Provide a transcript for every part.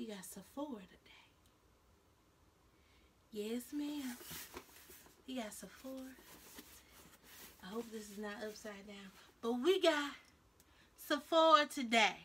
we got Sephora today. Yes, ma'am. We got Sephora. I hope this is not upside down. But we got Sephora today.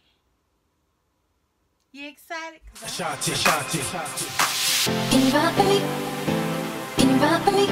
You excited? 'Cause I'm- Shanti, Shanti. Can you rock for me? Can you rock for me?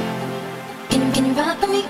Can you, can you rock for me?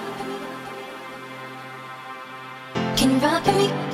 Can you rock for me?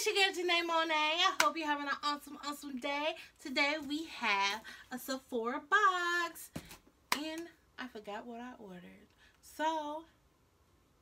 It's your girl Jenea Monae. I hope you're having an awesome, awesome day. Today we have a Sephora box. And I forgot what I ordered. So,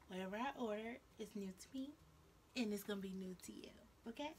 whatever I ordered is new to me. And it's going to be new to you. Okay?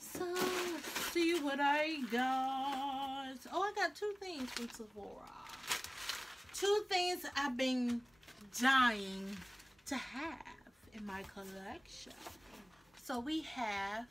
So, let's see what I got. Oh, I got two things from Sephora. Two things I've been dying to have in my collection. So we have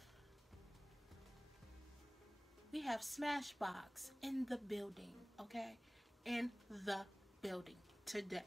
we have Smashbox in the building, okay? In the building today.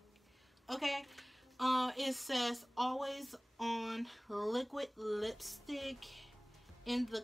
Okay? Uh it says always on liquid lipstick in the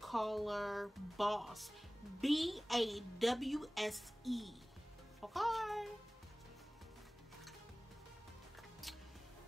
color Bawse. B A W S E. Okay?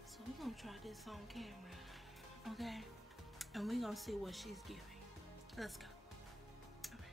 So we're gonna try this on camera. Okay? And we're gonna see what she's giving. Let's go. Alright.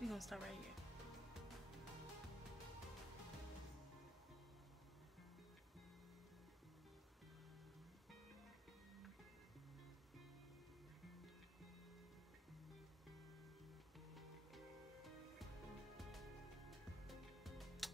We're gonna start right here.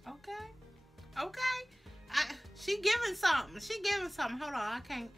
Okay. Okay. I she giving something. She giving something. Hold on. I can't.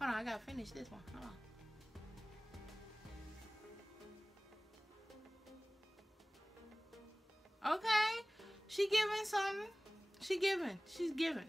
Hold on. I gotta finish this one. Hold on. Okay. She giving something. She giving. She's giving.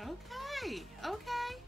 Okay. Okay.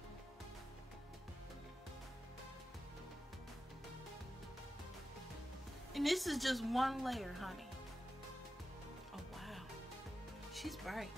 And this is just one layer, honey. Oh, wow. She's bright.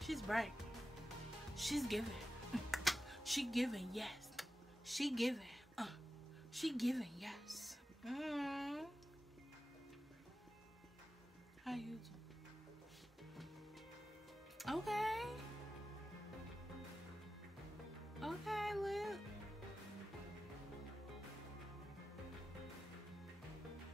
She's bright. She's giving. She giving, yes. She giving. Uh, she giving, yes. Mm. How you? Okay. Okay, Liz.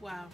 Wow.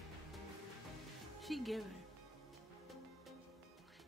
She giving.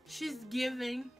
She's giving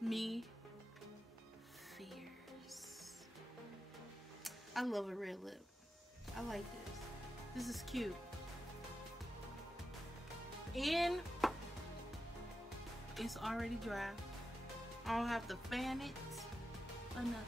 me fears. I love a red lip. I like this. This is cute. And it's already dry. I don't have to fan it or nothing.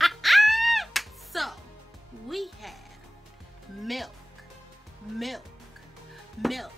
So we have milk, milk, milk,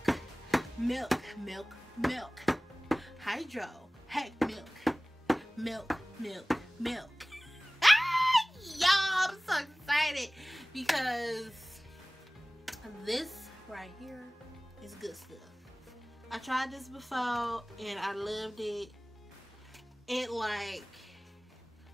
milk, milk, milk, hydro, heck milk, milk, milk, milk. Ah, Y'all, I'm so excited because this right here is good stuff. I tried this before and I loved it. It like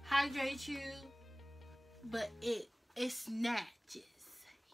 hydrates you, but it it snatches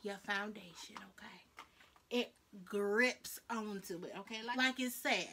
your foundation, okay? It grips onto it, okay? Like, like it says,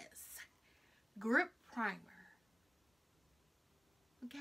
grip primer. Okay?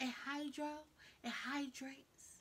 It hydro, it hydrates,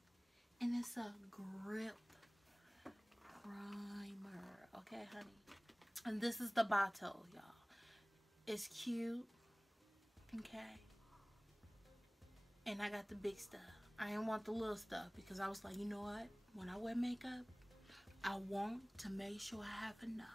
and it's a grip primer. Okay, honey? And this is the bottle, y'all. It's cute. Okay. And I got the big stuff. I didn't want the little stuff because I was like, you know what? When I wear makeup, I want to make sure I have enough.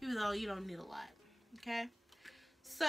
Even though you don't need a lot. Okay? So,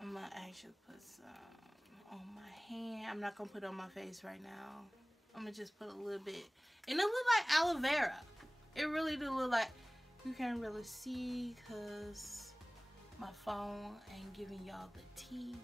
I'm to actually put some on my hand. I'm not to put on my face right now. I'm to just put a little bit. And it look like aloe vera. It really do look like, you can't really see because my phone ain't giving y'all the tea.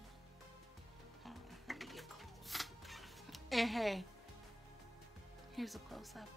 Let me get close. And hey, Here's a close up.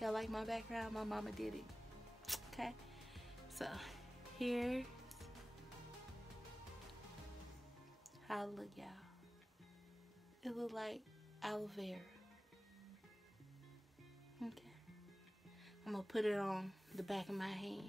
Y'all like my background? My mama did it. Okay. So here how it look y'all. It look like aloe vera. Okay. I'm gonna put it on the back of my hand.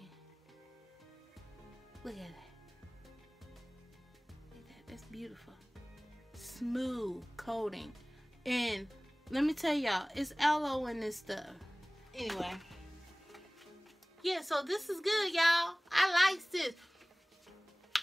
Look at that. Look at that. That's beautiful. Smooth coating. And let me tell y'all, it's aloe in this stuff. Anyway. Yeah, so this is good, y'all. I like this.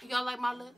Y'all like my look?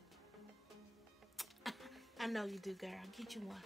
I know you do, girl. Get you one.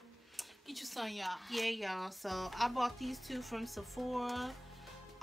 Get you some, y'all. Yeah, y'all. So I bought these two from Sephora.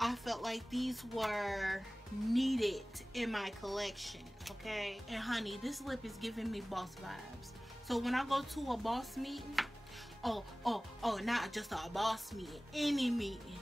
I felt like these were needed in my collection. Okay. And honey, this lip is giving me boss vibes. So when I go to a boss meeting, oh, oh, oh, not just a boss meeting, any meeting,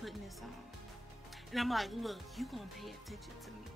putting this on. And I'm like, look, you gonna pay attention to me.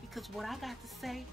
Because what I got to say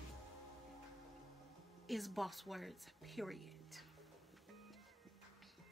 is boss words, period.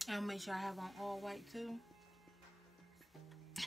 I'll make sure I have on all white too.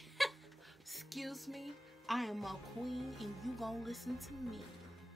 Excuse me, I am a queen and you gonna listen to me.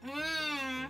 Mm,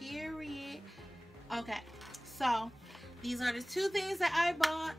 period. Okay, so these are the two things that I bought.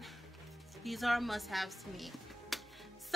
These are must-haves to me.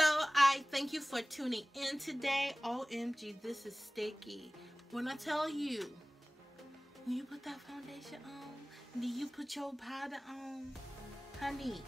So I thank you for tuning in today. OMG, this is sticky. When I tell you, when you put that foundation on, do you put your powder on? Honey,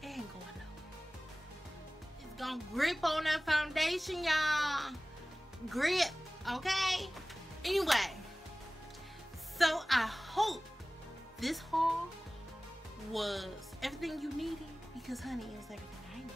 it ain't going nowhere. It's gonna grip on that foundation, y'all. Grip, okay? Anyway, so I hope this haul was everything you needed because honey is everything I need.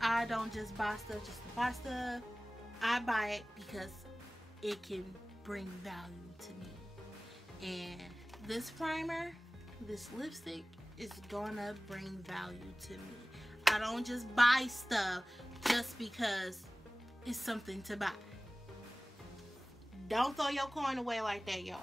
I don't just buy stuff just to buy stuff. I buy it because it can bring value to me. And this primer, this lipstick is gonna bring value to me. I don't just buy stuff just because it's something to buy. Don't throw your coin away like that, y'all.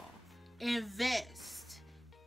Invest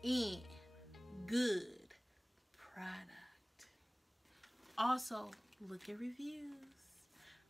in good product. Also, look at reviews.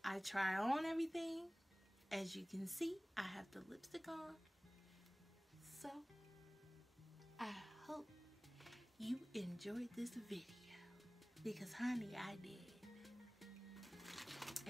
I try on everything. As you can see, I have the lipstick on. So, I hope you enjoyed this video. Because, honey, I did.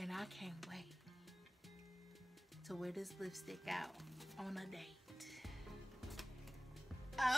And I can't wait to wear this lipstick out on a date.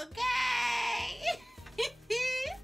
Okay.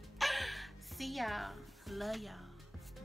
See y'all. Love y'all.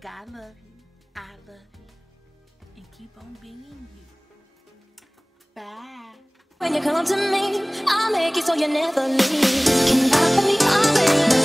God love you. I love you. And keep on being you. Bye. When you come to me, I'll make it so you never leave. Can you with me?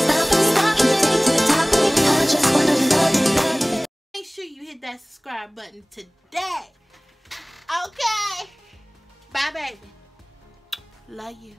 Stop and stop. Can you take to the top of me? I just wanna love you. Make sure you hit that subscribe button today. Okay. Bye, baby. Love you.